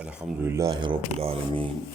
Elhamdülillahi Rabbil alemin.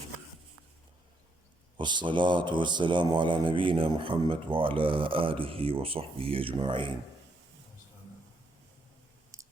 Ve salatu ve selamu ala nebiyyina Muhammed ve ala alihi ve sahbihi ecma'in.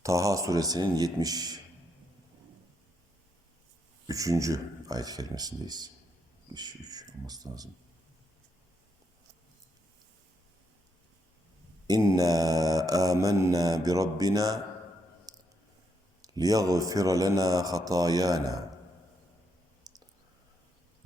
Taha suresinin 73. ayet kelimesindeyiz. 73 olması lazım. İnna amennâ bi Rabbina ليغفر لنا خطايانا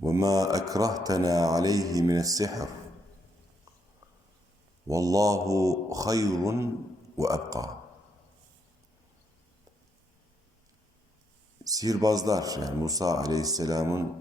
وما اكرهتنا عليه من السحر والله خير وابقى sihirbazlar yani Musa Aleyhisselam'ın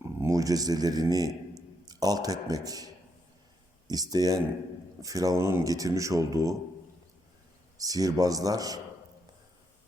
mucizelerini alt etmek isteyen Firavun'un getirmiş olduğu sihirbazlar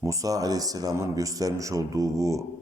Musa Aleyhisselam'ın göstermiş olduğu bu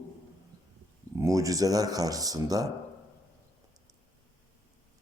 mucizeler karşısında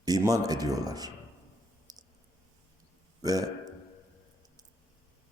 iman ediyorlar. Ve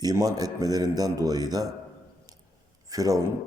iman etmelerinden dolayı da Firavun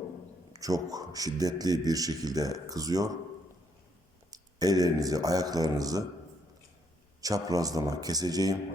çok şiddetli bir şekilde kızıyor. Ellerinizi, ayaklarınızı çaprazlama keseceğim.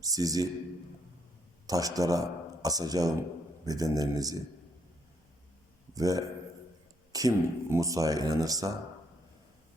Sizi taşlara asacağım bedenlerinizi ve kim Musa'ya inanırsa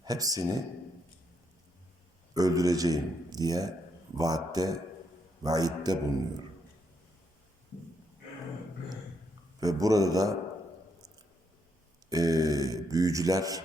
hepsini öldüreceğim diye vaatte, vaidde bulunuyor. Ve burada da e, büyücüler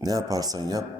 ne yaparsan yap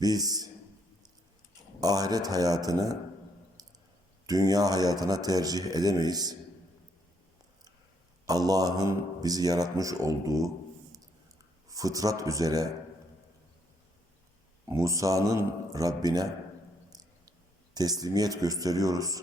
biz ahiret hayatını dünya hayatına tercih edemeyiz. Allah'ın bizi yaratmış olduğu fıtrat üzere Musa'nın Rabbine teslimiyet gösteriyoruz.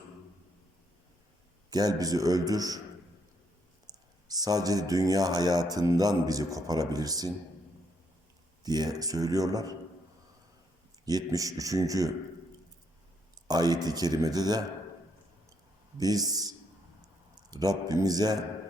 Gel bizi öldür. Sadece dünya hayatından bizi koparabilirsin diye söylüyorlar. 73. ayeti kerimede de biz Rabbimize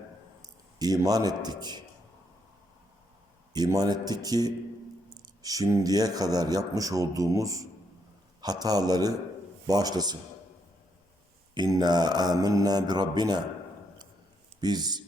iman ettik. İman ettik ki şimdiye kadar yapmış olduğumuz hataları bağışlasın. İnna amennâ bi Rabbina. Biz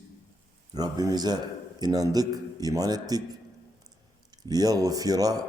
Rabbimize inandık, iman ettik. Liyaghfira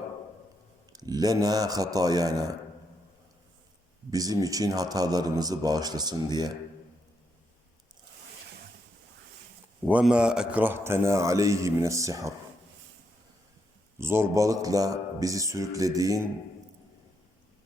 lena hatayana Bizim için hatalarımızı bağışlasın diye. وَمَا اَكْرَهْتَنَا عَلَيْهِ مِنَ السِّحَرِ Zorbalıkla bizi sürüklediğin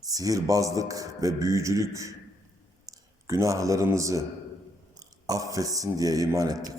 sihirbazlık ve büyücülük günahlarımızı affetsin diye iman ettik.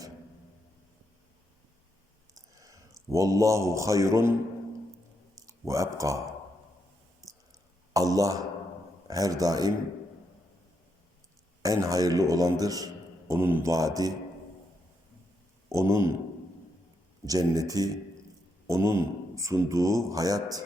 Vallahu hayrun ve ebqa. Allah her daim en hayırlı olandır. Onun vaadi, onun cenneti, onun sunduğu hayat,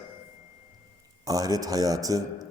ahiret hayatı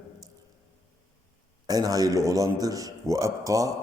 en hayırlı olandır. Ve ebqa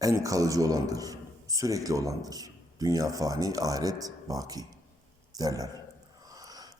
en kalıcı olandır. Sürekli olandır. Dünya fani, ahiret baki derler.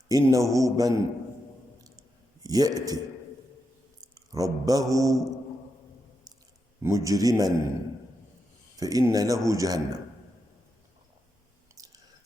İnnehu ben ye'ti fe inne lehu cehennem.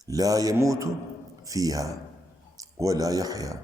La yemutu fiha ve la yahya.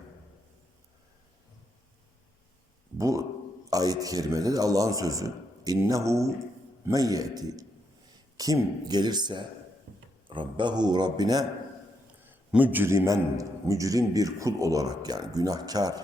Bu ayet-i kerimede de Allah'ın sözü innehu men kim gelirse Rabbehu Rabbine mücrimen, mücrim bir kul olarak yani günahkar,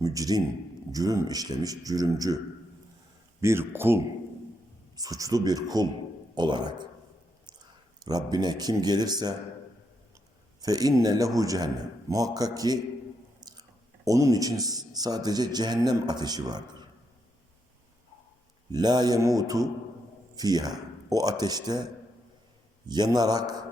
mücrim, cürüm işlemiş, cürümcü bir kul, suçlu bir kul olarak Rabbine kim gelirse fe inne lehu cehennem. Muhakkak ki onun için sadece cehennem ateşi vardır. La yemutu fiha. O ateşte yanarak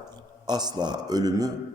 asla ölümü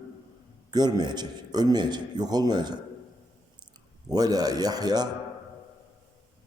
görmeyecek, ölmeyecek, yok olmayacak. Ve la yahya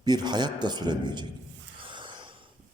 bir hayat da süremeyecek.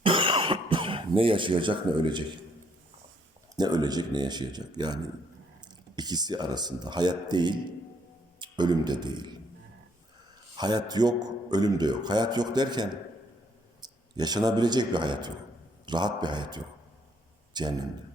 ne yaşayacak ne ölecek. Ne ölecek ne yaşayacak. Yani ikisi arasında hayat değil, ölüm de değil. Hayat yok, ölüm de yok. Hayat yok derken yaşanabilecek bir hayat yok. Rahat bir hayat yok. Cehennemde.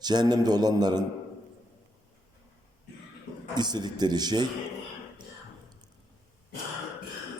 Cehennemde olanların istedikleri şey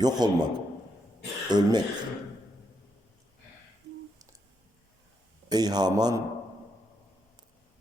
yok olmak, ölmek. Ey Haman,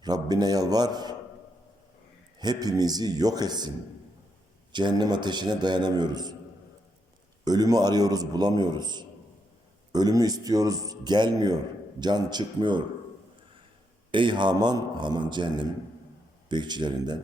Rabbine yalvar, hepimizi yok etsin. Cehennem ateşine dayanamıyoruz. Ölümü arıyoruz, bulamıyoruz. Ölümü istiyoruz, gelmiyor. Can çıkmıyor. Ey Haman, Haman cehennemin bekçilerinden.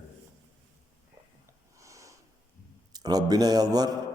Rabbine yalvar.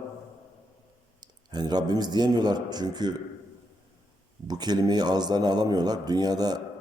Yani Rabbimiz diyemiyorlar çünkü bu kelimeyi ağızlarına alamıyorlar. Dünyada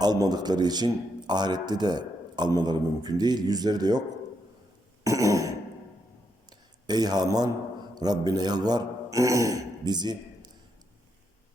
almadıkları için ahirette de almaları mümkün değil. Yüzleri de yok. Ey Haman Rabbine yalvar bizi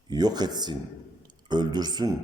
yok etsin, öldürsün.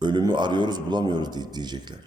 Ölümü arıyoruz bulamıyoruz diye- diyecekler.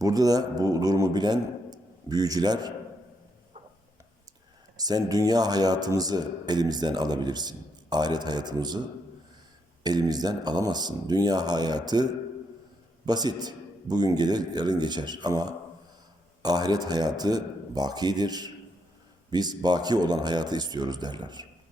Burada da bu durumu bilen büyücüler sen dünya hayatımızı elimizden alabilirsin. Ahiret hayatımızı elimizden alamazsın. Dünya hayatı basit. Bugün gelir, yarın geçer. Ama ahiret hayatı bakidir. Biz baki olan hayatı istiyoruz derler.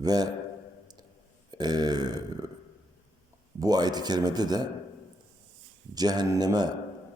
Ve eee, bu ayet-i kerimede de cehenneme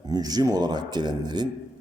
mücrim olarak gelenlerin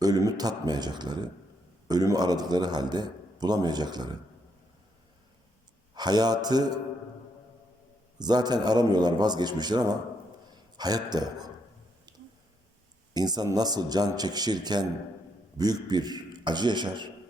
ölümü tatmayacakları, ölümü aradıkları halde bulamayacakları, hayatı zaten aramıyorlar, vazgeçmişler ama hayat da yok. İnsan nasıl can çekişirken büyük bir acı yaşar,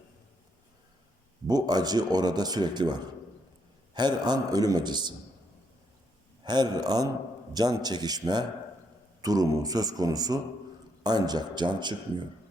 bu acı orada sürekli var. Her an ölüm acısı, her an can çekişme durumu söz konusu ancak can çıkmıyor.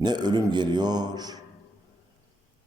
Ne ölüm geliyor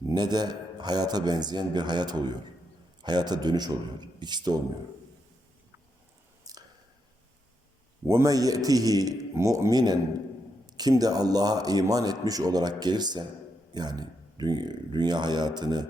ne de hayata benzeyen bir hayat oluyor. Hayata dönüş oluyor. İkisi de olmuyor. وَمَنْ يَأْتِهِ مُؤْمِنًا Kim de Allah'a iman etmiş olarak gelirse, yani dü- dünya hayatını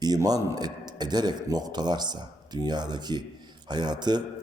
iman et- ederek noktalarsa, dünyadaki hayatı,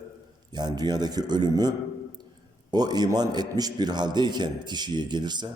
yani dünyadaki ölümü, o iman etmiş bir haldeyken kişiye gelirse,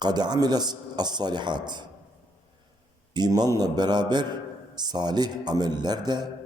قَدْ عَمِلَ الصَّالِحَاتِ İmanla beraber salih ameller de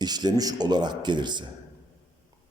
işlemiş olarak gelirse.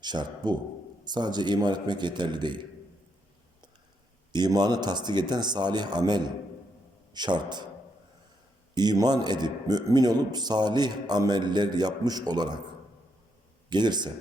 Şart bu. Sadece iman etmek yeterli değil. İmanı tasdik eden salih amel şart. İman edip, mümin olup salih ameller yapmış olarak gelirse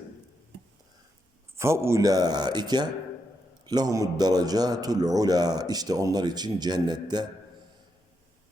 فَاُولَٰئِكَ لَهُمُ الدَّرَجَاتُ الْعُلَى İşte onlar için cennette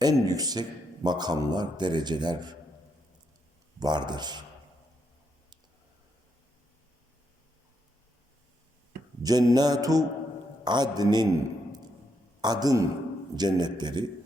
en yüksek makamlar, dereceler vardır. Cennatu adnin adın cennetleri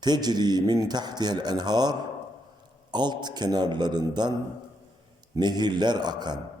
tecri min tahtihel enhar alt kenarlarından nehirler akan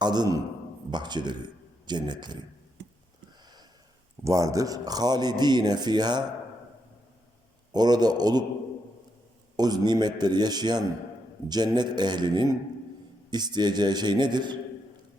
adın bahçeleri, cennetleri vardır. Halidine fiha orada olup o nimetleri yaşayan cennet ehlinin isteyeceği şey nedir?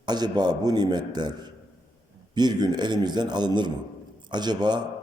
Acaba bu nimetler bir gün elimizden alınır mı? Acaba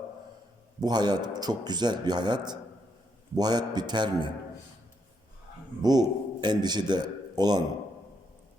bu hayat çok güzel bir hayat, bu hayat biter mi? Bu endişede olan,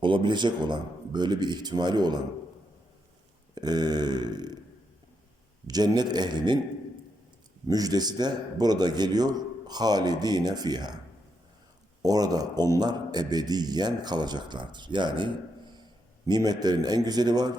olabilecek olan, böyle bir ihtimali olan eee, cennet ehlinin müjdesi de burada geliyor. Halidine fiha. Orada onlar ebediyen kalacaklardır. Yani nimetlerin en güzeli var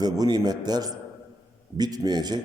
ve bu nimetler bitmeyecek.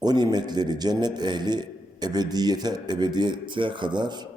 O nimetleri cennet ehli ebediyete ebediyete kadar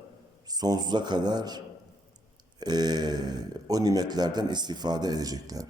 sonsuza kadar eee, o nimetlerden istifade edecekler.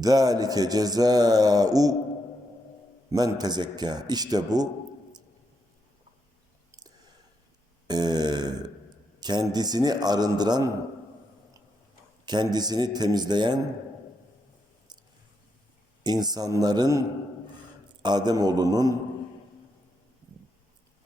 ذَٰلِكَ جَزَاءُ men tezekka. İşte bu eee, kendisini arındıran, kendisini temizleyen insanların Ademoğlunun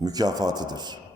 mükafatıdır.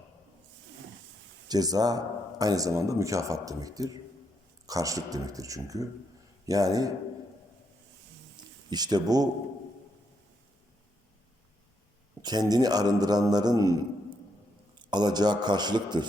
Ceza aynı zamanda mükafat demektir. Karşılık demektir çünkü. Yani işte bu kendini arındıranların alacağı karşılıktır.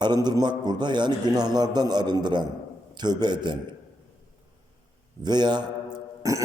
Arındırmak burada yani günahlardan arındıran, tövbe eden veya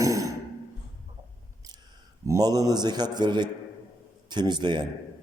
malını zekat vererek temizleyen,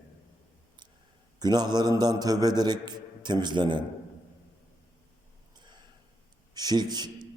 günahlarından tövbe ederek temizlenen, şirk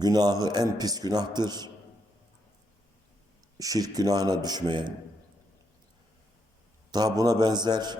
günahı en pis günahtır, şirk günahına düşmeyen, daha buna benzer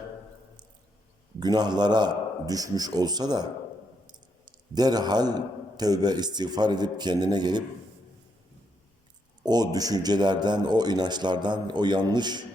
günahlara düşmüş olsa da derhal tövbe istiğfar edip kendine gelip o düşüncelerden, o inançlardan, o yanlış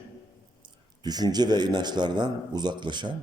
düşünce ve inançlardan uzaklaşan,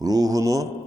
ruhunu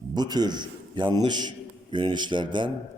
bu tür yanlış yönelişlerden,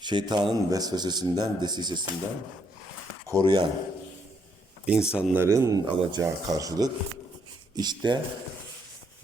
şeytanın vesvesesinden, desisesinden koruyan insanların alacağı karşılık işte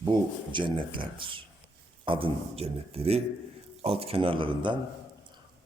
bu cennetlerdir. Adın cennetleri alt kenarlarından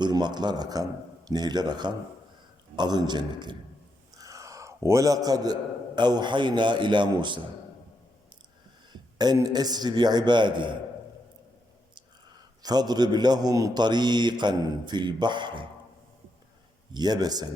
ırmaklar akan, nehirler akan adın cennetleri. وَلَقَدْ اَوْحَيْنَا اِلَى مُوسَى اَنْ اَسْرِ بِعِبَادِي فَاضْرِبْ لَهُمْ طَرِيقًا فِي الْبَحْرِ يَبَسًا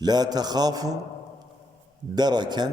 لَا تَخَافُ دَرَكًا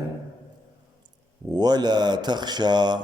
وَلَا تَخْشَى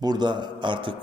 Burada artık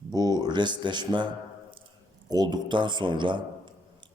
bu restleşme olduktan sonra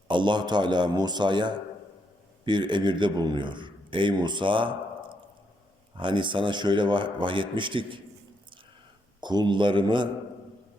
Allahu Teala Musa'ya bir emirde bulunuyor. Ey Musa, hani sana şöyle vah- vahyetmiştik. Kullarımı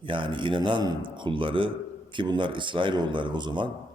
yani inanan kulları ki bunlar İsrailoğulları o zaman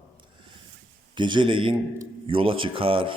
geceleyin yola çıkar.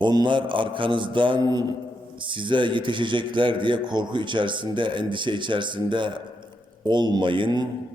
Onlar arkanızdan size yetişecekler diye korku içerisinde, endişe içerisinde olmayın.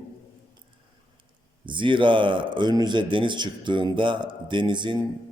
Zira önünüze deniz çıktığında denizin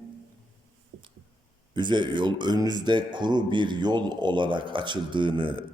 yol, önünüzde kuru bir yol olarak açıldığını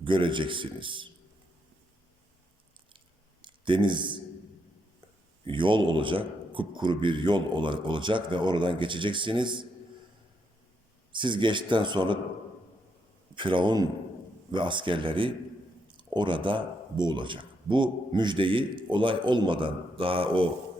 göreceksiniz. Deniz yol olacak, kupkuru bir yol ola- olacak ve oradan geçeceksiniz. Siz geçtikten sonra Firavun ve askerleri orada boğulacak. Bu müjdeyi olay olmadan daha o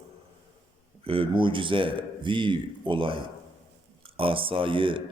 e, mucizevi olay asayı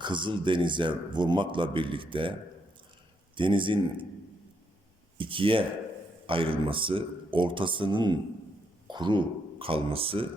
Kızıl Deniz'e vurmakla birlikte denizin ikiye ayrılması, ortasının kuru kalması,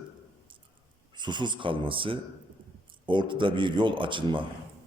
susuz kalması, ortada bir yol açılma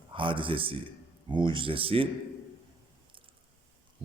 hadisesi, mucizesi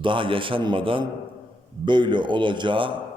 daha yaşanmadan böyle olacağı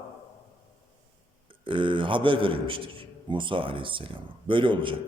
e, haber verilmiştir Musa Aleyhisselam'a. Böyle olacak.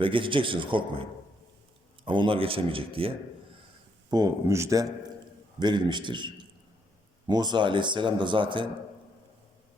Ve geçeceksiniz korkmayın. Ama onlar geçemeyecek diye bu müjde verilmiştir. Musa Aleyhisselam da zaten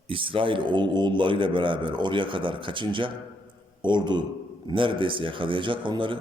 İsrail oğul- oğullarıyla beraber oraya kadar kaçınca ordu neredeyse yakalayacak onları.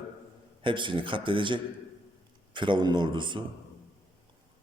Hepsini katledecek. Firavun'un ordusu.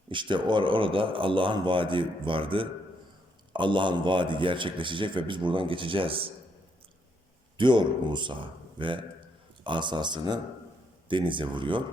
İşte or orada Allah'ın vaadi vardı. Allah'ın vaadi gerçekleşecek ve biz buradan geçeceğiz diyor Musa ve asasını denize vuruyor.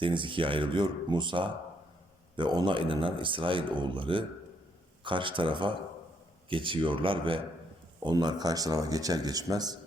Deniz ikiye ayrılıyor. Musa ve ona inanan İsrail oğulları karşı tarafa geçiyorlar ve onlar karşı tarafa geçer geçmez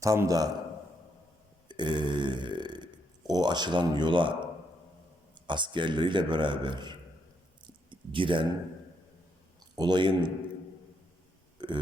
tam da eee, o açılan yola askerleriyle beraber giren olayın eee,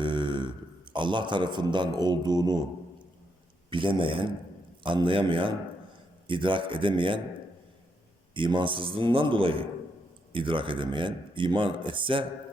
Allah tarafından olduğunu bilemeyen, anlayamayan, idrak edemeyen imansızlığından dolayı idrak edemeyen, iman etse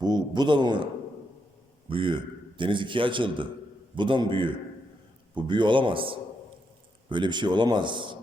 bu, bu da mı büyü? Deniz ikiye açıldı. Bu da mı büyü? Bu büyü olamaz. Böyle bir şey olamaz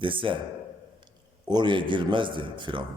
dese oraya girmezdi Firavun.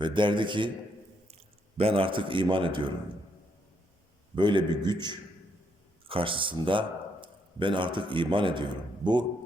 Ve derdi ki ben artık iman ediyorum. Böyle bir güç karşısında ben artık iman ediyorum. Bu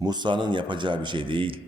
Musa'nın yapacağı bir şey değil.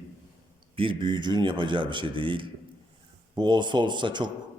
Bir büyücünün yapacağı bir şey değil. Bu olsa olsa çok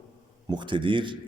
muktedir,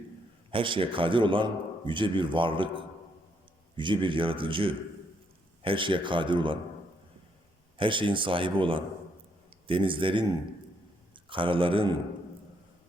her şeye kadir olan yüce bir varlık, yüce bir yaratıcı, her şeye kadir olan, her şeyin sahibi olan, denizlerin, karaların,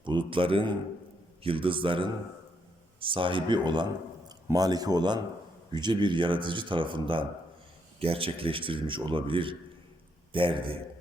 bulutların, yıldızların sahibi olan, maliki olan yüce bir yaratıcı tarafından gerçekleştirilmiş olabilir derdi.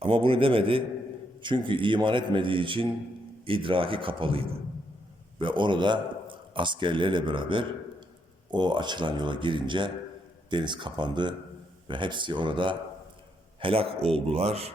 Ama bunu demedi çünkü iman etmediği için idraki kapalıydı. Ve orada askerlerle beraber o açılan yola girince deniz kapandı ve hepsi orada helak oldular.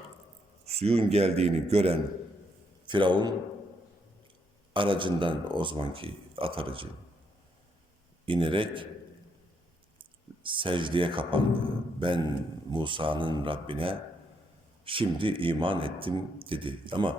Suyun geldiğini gören Firavun aracından o zamanki at aracı inerek secdeye kapandı. Ben Musa'nın Rabbine şimdi iman ettim dedi. Ama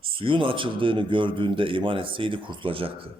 suyun açıldığını gördüğünde iman etseydi kurtulacaktı.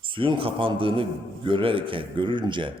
Suyun kapandığını görerken, görünce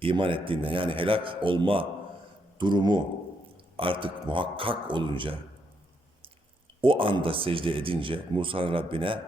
iman ettiğinde yani helak olma durumu artık muhakkak olunca o anda secde edince Musa'nın Rabbine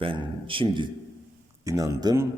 ben şimdi inandım,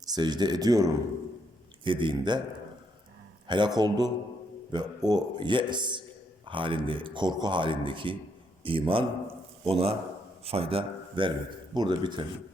secde ediyorum dediğinde helak oldu ve o yes halinde, korku halindeki iman ona fayda vermedi. Burada bitirelim.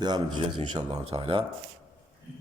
Devam edeceğiz inşallah Teala.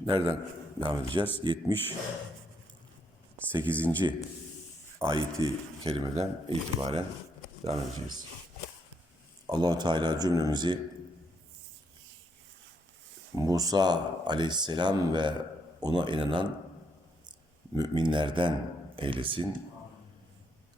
Nereden devam edeceğiz? 78. ayeti kerimeden itibaren devam edeceğiz. Allahu Teala cümlemizi Musa aleyhisselam ve ona inanan müminlerden eylesin.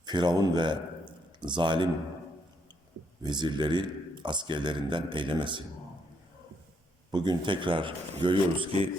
Firavun ve zalim vezirleri askerlerinden eylemesin. Bugün tekrar görüyoruz ki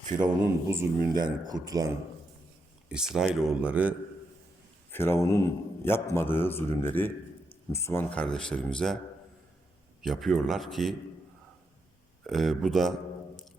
Firavun'un bu zulmünden kurtulan İsrailoğulları Firavun'un yapmadığı zulümleri Müslüman kardeşlerimize yapıyorlar ki e, bu da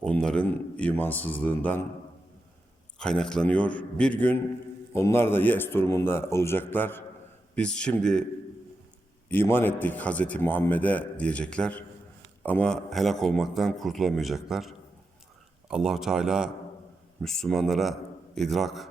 onların imansızlığından kaynaklanıyor. Bir gün onlar da yes durumunda olacaklar. Biz şimdi iman ettik Hazreti Muhammed'e diyecekler ama helak olmaktan kurtulamayacaklar. allah Teala Müslümanlara idrak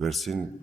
versin,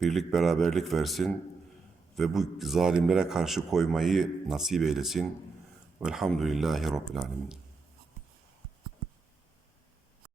birlik beraberlik versin ve bu zalimlere karşı koymayı nasip eylesin. Velhamdülillahi Rabbil Alemin.